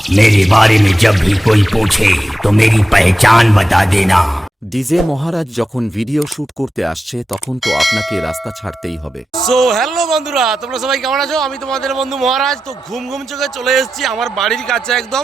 मेरे बारे में जब भी कोई पूछे तो मेरी पहचान बता देना ডিজে মহারাজ যখন ভিডিও শুট করতে আসছে তখন তো আপনাকে রাস্তা ছাড়তেই হবে সো হ্যালো বন্ধুরা তোমরা সবাই কেমন আছো আমি তোমাদের বন্ধু মহারাজ তো ঘুম ঘুম চোখে চলে এসেছি আমার বাড়ির কাছে একদম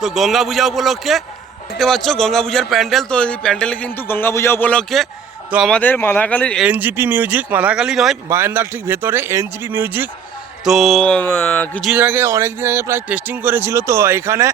তো গঙ্গা পূজা উপলক্ষে দেখতে পাচ্ছ গঙ্গা পূজার প্যান্ডেল তো এই প্যান্ডেলে কিন্তু গঙ্গা পূজা উপলক্ষে তো আমাদের মাধাকালীর এনজিপি মিউজিক মাধাকালী নয় বায়ান্দার ঠিক ভেতরে এনজিপি মিউজিক তো কিছুদিন আগে অনেক দিন আগে প্রায় টেস্টিং করেছিল তো, এখানে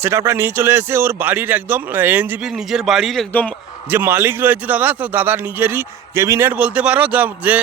সেট নিয়ে চলে এসে ওর বাড়ির একদম এনজিপির নিজের বাড়ির একদম যে মালিক রয়েছে দাদা, তো দাদার নিজেরই ক্যাবিনেট বলতে পারো, যে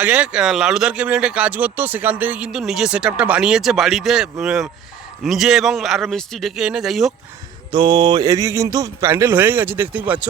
আগে লালুদার ক্যাবিনেটে কাজ করতো, সেখান থেকে কিন্তু নিজে সেটআপটা বানিয়েছে বাড়িতে নিজে এবং আরও মিস্ত্রি ডেকে এনে, যাই হোক। তো এদিকে কিন্তু প্যান্ডেল হয়ে গেছে, দেখতেই পাচ্ছ।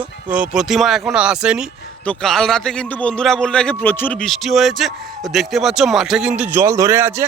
প্রতিমা এখনও আসেনি। তো কাল রাতে কিন্তু বন্ধুরা বলে রাখে, প্রচুর বৃষ্টি হয়েছে। তো দেখতে পাচ্ছ, মাঠে কিন্তু জল ধরে আছে।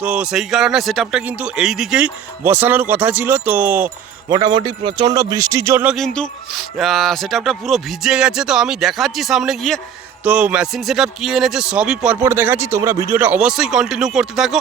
তো সেই কারণে সেট কিন্তু এই দিকেই বসানোর কথা ছিল। তো মোটামুটি প্রচণ্ড বৃষ্টির জন্য কিন্তু সেট পুরো ভিজে গেছে। তো আমি দেখাচ্ছি সামনে গিয়ে। তো মেশিন সেট আপ কী এনেছে সবই পরপর দেখাচ্ছি। তোমরা ভিডিওটা অবশ্যই কন্টিনিউ করতে থাকো।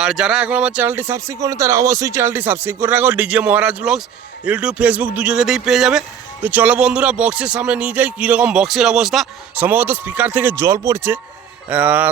আর যারা এখন আমার চ্যানেলটি সাবস্ক্রাইব করেন, তারা অবশ্যই চ্যানেলটি সাবস্ক্রাইব করে রাখো। DJ Maharaj blogs YouTube Facebook দু জায়গাতেই পেয়ে যাবে। তো চলো বন্ধুরা বক্সের সামনে নিয়ে যাই, কীরকম বক্সের অবস্থা। সম্ভবত স্পিকার থেকে জল পড়ছে।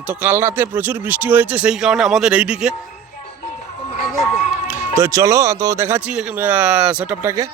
তো কাল রাতে প্রচুর বৃষ্টি হয়েছে, সেই কারণে আমাদের এই দিকে তো চলো, তো দেখাচ্ছি সেট আপটাকে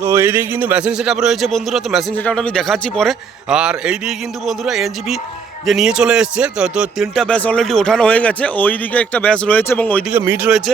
তো এইদিকে কিন্তু মেশিন সেট রয়েছে বন্ধুরা, তো মেশিন সেট আমি দেখাচ্ছি পরে। আর এই দিকে কিন্তু বন্ধুরা এনজিবি যে নিয়ে চলে এসছে, তো তো তিনটা ব্যাস অলরেডি ওঠানো হয়ে গেছে। ওই দিকে একটা ব্যাস রয়েছে এবং ওই দিকে মিড রয়েছে।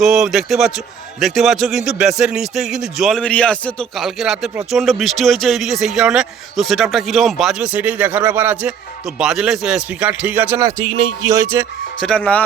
তো দেখতে পাচ্ছ দেখতে পাচ্ছ কিন্তু ব্যাসের নিচ থেকে কিন্তু জল বেরিয়ে আসছে। তো কালকে রাতে প্রচণ্ড বৃষ্টি হয়েছে এইদিকে সেই কারণে। তো সেট আপটা কীরকম বাজবে সেটাই দেখার ব্যাপার আছে। তো বাজলে স্পিকার ঠিক আছে না, ঠিক নেই, কি হয়েছে সেটা না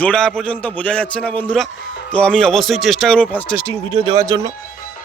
জোড়া পর্যন্ত বোঝা যাচ্ছে না বন্ধুরা। তো আমি অবশ্যই চেষ্টা করব ফার্স্ট টেস্টিং ভিডিও দেওয়ার জন্য।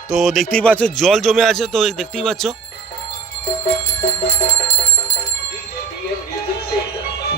তো দেখতেই পাচ্ছ, জল জমে আছে, তো দেখতেই পাচ্ছ।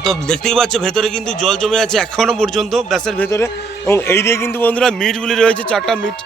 তো দেখতেই পাচ্ছ, ভেতরে কিন্তু জল জমে আছে এখনও পর্যন্ত, ব্যাসের ভেতরে। এবং এই দিয়ে কিন্তু বন্ধুরা মিটগুলি রয়েছে, চারটা মিট।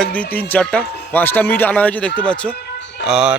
এক, দুই, তিন, চারটা, পাঁচটা মিট আনা হয়েছে, দেখতে পাচ্ছ। আর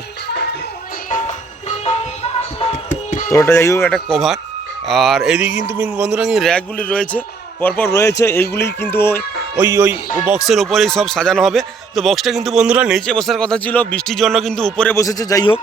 তো ওটা যাই হোক, একটা কভার আর এইদিকে কিন্তু বন্ধুরা কিন্তু র্যাকগুলি রয়েছে, পরপর রয়েছে, এইগুলি কিন্তু ওই- ওই বক্সের ওপরেই সব সাজানো হবে। তো বক্সটা কিন্তু বন্ধুরা নিচে বসার কথা ছিল, বৃষ্টির জন্য কিন্তু উপরে বসেছে, যাই হোক।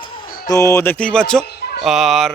তো দেখতেই পাচ্ছ, আর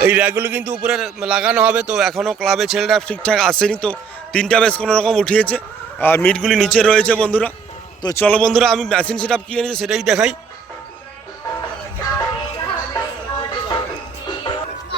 এই র্যাকগুলো কিন্তু উপরে লাগানো হবে। তো এখনও ক্লাবে ছেলেরা ঠিকঠাক আসেনি, তো তিনটা বেশ কোনো রকম উঠিয়েছে। আর মিটগুলি নিচে রয়েছে বন্ধুরা। তো চলো বন্ধুরা, আমি মেশিন সেট আপ কী এনেছি সেটাই দেখাই।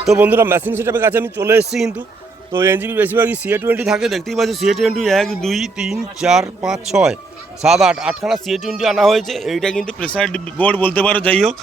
তো বন্ধুরা মেশিন সেটআপের কাছে আমি চলে এসেছি কিন্তু। তো এনজিবি বেশিরভাগই সিএ টোয়েন্টি থাকে, দেখতেই পাচ্ছি সিএ টোয়েন্টি এক, দুই, তিন, চার, পাঁচ, ছয়, সাত, আট, আটখানা সিএ টোয়েন্টি আনা হয়েছে, এইটা কিন্তু প্রেসার বোর্ড বলতে পারো, যাই হোক।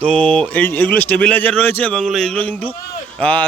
তো এই, এগুলো স্টেবিলাইজার রয়েছে এবং এগুলো- কিন্তু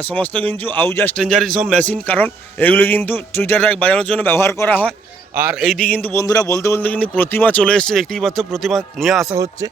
সমস্ত কিন্তু আউজার, স্ট্রেঞ্জারের সব মেশিন, কারণ এগুলো কিন্তু টুইটার র্যাক বাজানোর জন্য ব্যবহার করা হয়। আর এই দিকে কিন্তু বন্ধুরা, বলতে বলতে কিন্তু প্রতিমা চলে এসছে, দেখতেই পাচ্ছ, প্রতিমা নিয়ে আসা হচ্ছে।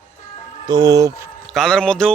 তো কাদার মধ্যেও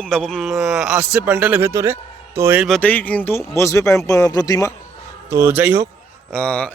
আসছে প্যান্ডেলের ভেতরে, তো এর ভেতরেই কিন্তু বসবে প্রতিমা। তো যাই হোক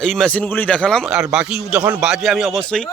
এই মেশিনগুলি দেখালাম, আর বাকি যখন বাজবে আমি অবশ্যই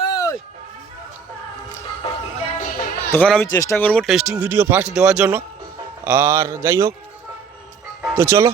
তখন আমি চেষ্টা করব টেস্টিং ভিডিও ফার্স্ট দেওয়ার জন্য। আর যাই হোক, তো চলো।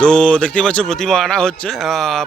তো দেখতেই পাচ্ছ, প্রতিমা আনা হচ্ছে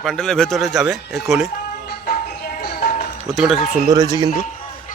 প্যান্ডেলের ভেতরে যাবে এক্ষুনি প্রতিমাটা খুব সুন্দর হয়েছে কিন্তু।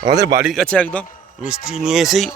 আমাদের বাড়ির কাছে একদম মিষ্টি নিয়ে এসেই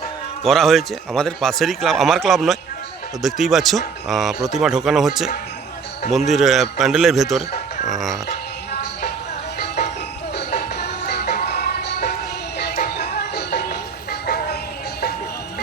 করা হয়েছে। আমাদের পাশেরই ক্লাব, আমার ক্লাব নয়, তো দেখতেই পাচ্ছ প্রতিমা ঢোকানো হচ্ছে মন্দির প্যান্ডেলের ভেতরে। আর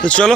তো চলো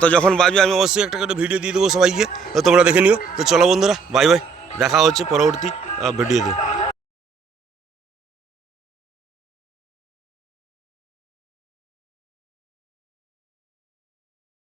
তো যখন বাজবে আমি অবশ্যই একটা করে ভিডিও দিয়ে দেবো সবাইকে, তো তোমরা দেখে নিও। তো চলো বন্ধুরা, বাই বাই, দেখা হচ্ছে পরবর্তী ভিডিওতে।